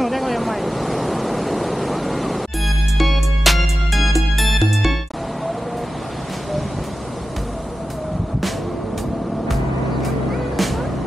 No tengo yo más.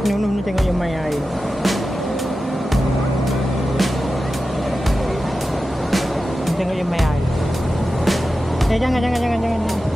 No, no, no tengo yo más ahí. No tengo yo más ahí. Eh, jangan, jangan, jangan, jangan.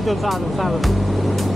就算了算了。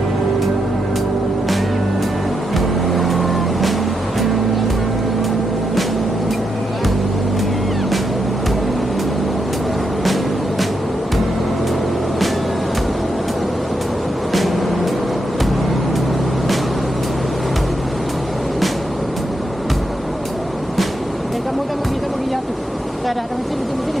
jatuh. Tak ada macam ni, macam ni.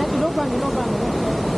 Jatuh lubang ni, lubang ni.